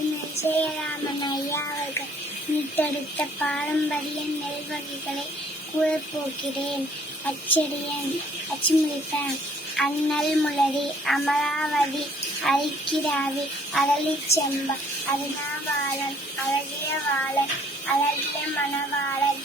ஜெயராமன் ஐயா அவர்கள் மீட்டெடுத்த பாரம்பரிய நெல் வகைகளை கூறப்போகிறேன். அச்சரியன் அச்சுமுடிப்பேன் அண்ணல் முளரி அமராவதி அரிக்கிராவி அரளிச் செம்பா அருணாவாளன் அழகிய வாழன் அழகிய மணவாளன்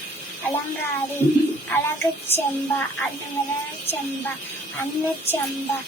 அலங்காரி அழகுச் செம்பா அன்னமிரச் செம்பா அன்னச்செம்பா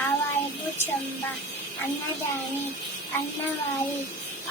ஆவாயபு செம்பா அன்னதானி அன்னவாரி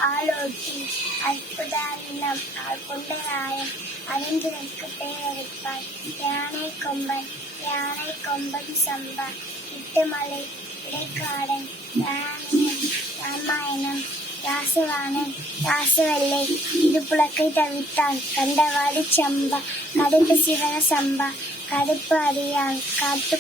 ஆளோட்டி அற்புதாரினம் கொண்டராயன் அறிந்திருக்கு பேரறிப்பாய் யானை கொம்பன் யானை கொம்பன் சம்பா இட்டுமலை இடைக்காடன் ராணியன் ராமாயணம் ராசவாணன் ராசவெல்லை இது புலக்கை தவித்தான் கண்டவாடி சம்பா கடுப்பு சிவன சம்பா கடுப்பு அறியான் காட்டு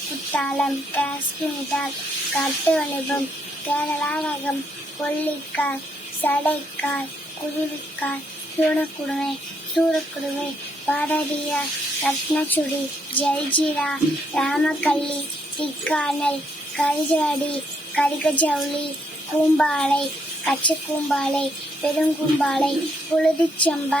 புத்தாளம் காஷ்மீடால் காட்டு அனுபவம் கேரளா ரகம் கொல்லிக்காய் சடைக்காய் குருவிக்காய் சூனக்குடுமை சூரக்குடுமை பாரதியா ரத்னச்சுடி ஜல்ஜீரா ராமக்கல்லி திக்கானல் கரிஜாடி கரிகஜவுளி கூம்பாலை பச்சைக்கூம்பாலை பெருங்கூம்பாலை புழுதிச்சம்பா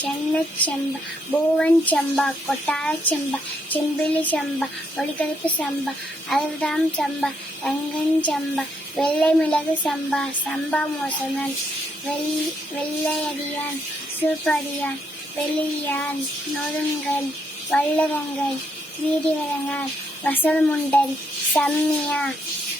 சென்னச்சம்பா பூவன் செம்பா கொட்டார செம்பா செம்பிலி செம்பா ஒளிகருப்பு சம்பா அறுபதாம் சம்பா ரங்கன் சம்பா வெள்ளை மிளகு சம்பா சம்பா மோசனன் வெள் வெள்ளையடியான் சூப்படியான் வெளியான் நொறுங்கன் வல்லரங்கன் வீதிவரங்கன் வசலமுண்டன் சம்மியா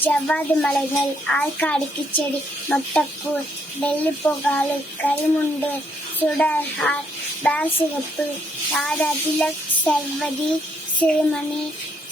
ஜவ்வாது மலைகள் ஆற்காடு செடி மொட்டக்கூர் டெல்லி புகாலு கரிமுண்டு சுடர்ஹார் பேல் சிகப்பு ராதா திலக் சர்வதி சிறுமணி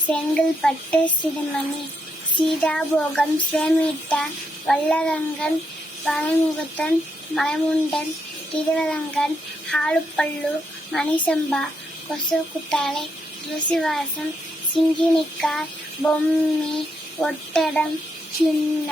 செங்கல்பட்டு சிறுமணி சீதாபோகம் சேமிட்டா வல்லரங்கன் வளைமுகத்தன் மலைமுண்டன் திருவரங்கன் ஹாலுப்பள்ளு மணிசம்பா கொசு குத்தாலை துளசிவாசம் சிங்கினிக்கார் பொம்மி ஒட்டடம் சின்ன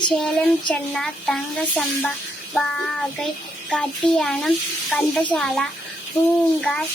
சேலம் சென்னா தங்க சம்பா வாகை கட்டியானம் கந்தசாலா பூங்கார்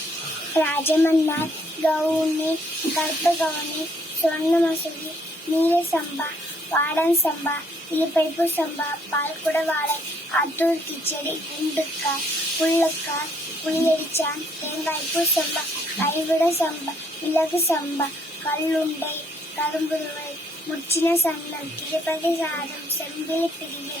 ராஜமன்னார் கவுனி கருப்பு கவுனி சொர்ண மசூதி நீல சம்பா வாடன் சம்பா இழுப்பைப்பு சம்பா பால்குட வாழை அத்தூர் கிச்சடி குண்டுக்காய் புள்ளக்காய் புளியரிச்சான் தேங்காய்ப்பு சம்பா கைவிட சம்பா மிளகு சம்பா கல்லுண்டை കടുംപുരുവൻ മുച്ചിനെ സംലംബിക്കപ്പെട്ട സാരം സെമ്പിളി പിടികെ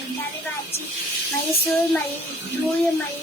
കളിവാച്ചി മൈസൂർ മഴി ധൂയമഴി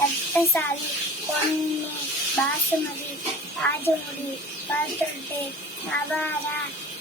രക്തസാലി പൊന്നി ബാസുമതി ആജമുടി പത്തൊട്ട് നവാര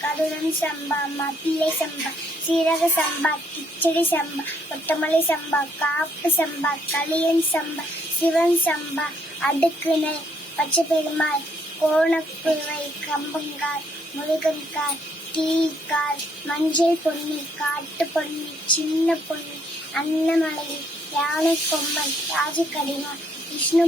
കടുകൻ സമ്പ മതിലെ സമ്പ സീരക സമ്പ കിച്ചടി സമ്പ ഒട്ടമളി സമ്പ കാപ്പ് സമ്പ കളിയൻ സമ്പ ശിവൻ സമ്പ അടുക്കിണൽ പച്ചപെരുമാൾ கோணப்புவை கம்பங்காய் முருகன்காய் டீக்காய் மஞ்சள் பொன்னி காட்டு பொன்னி சின்ன பொன்னி அன்னமலை யானை கொம்பன் ராஜகடிமா விஷ்ணு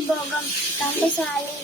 போகம் கந்தசாலை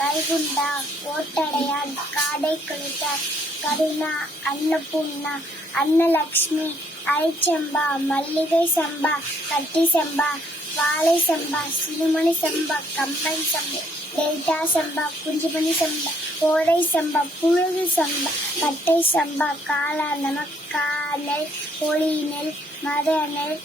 வைகுண்டா ஓட்டடையான் காடை குளித்தார் கருணா அன்னபூர்ணா அன்னலக்ஷ்மி அரிச்சம்பா மல்லிகை சம்பா கட்டி சம்பா வாழை சம்பா சிறுமணி சம்பா கம்பன் சம்பா டெல்டா சம்பா குஞ்சுமணி சம்பா கோடை சம்பா புழுகு சம்பா பட்டை சம்பா காளா நமக்கானல் மத மதநெல்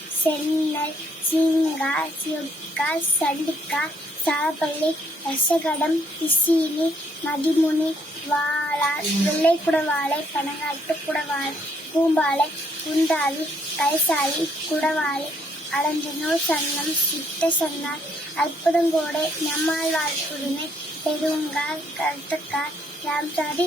செந்நெல் சீங்கா சிவக்கா சண்டுக்கா சாப்பள்ளி ரசகடம் பிசினி மதிமுனி வாழா வெள்ளை குடவாழை பனங்காட்டு குடவாழை பூம்பாலை குந்தாவி கைசாலி குடவாழை அலஞ்சனோ சன்னம் சிட்ட சன்னார் அற்புதங்கோடை நம்மாழ்வார் குடுமை பெருங்கால் கருத்தக்கார் ராம்சாதி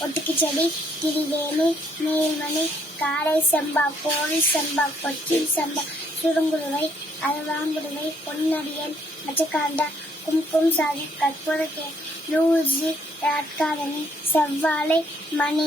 ஒட்டுக்குச்செடி கிரிவேணி நீர்மணி காரை செம்பா கோழி செம்பா கொச்சின் செம்பா சுருங்குருவை அருவாங்குருவை பொன்னடியன் மச்சக்காண்டா கும்கும் சாதி கற்பூரக்கே லூசி ராட்காரணி செவ்வாழை மணி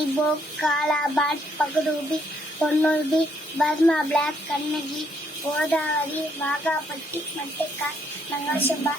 காலாபாட் பகுடூபி பொன்னூர்பி பர்மா பிளாக் கண்ணகி கோதாவரி வாகாப்பட்டி மட்டைக்காய் மங்கள் செம்பா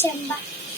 செம்பா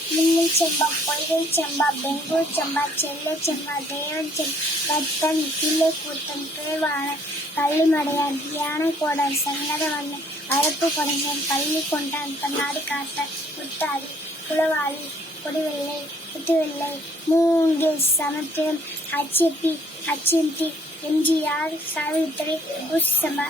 மின்னல் செம்பா பொய்கை செம்பா பெங்கூர் செம்பா செல்ல செம்பா தேவன் செம்பா கத்தன் கிள்ளை கூத்தன் பேர்வாணன் பள்ளிமடையான் யானை கோடன் சங்கரவண்ணன் அரப்பு கொடையன் பள்ளி கொண்டான் பன்னாடு காட்டான் முத்தாடி குளவாளி கொடிவெள்ளை புத்துவெள்ளை மூங்கில் சமத்துவம் ஹச்சிப்பி ஹச்சிம்பி எம்ஜிஆர் சாவித்ரி உஷ்-சம்பா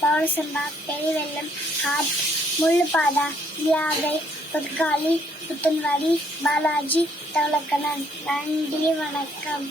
பௌரசம்பா பெரியவெள்ளம் ஹாட் முள்ளுப்பாதா தியாகை பொற்காளி புத்தன்வாடி பாலாஜி தவளக்கணன் நன்றி வணக்கம்.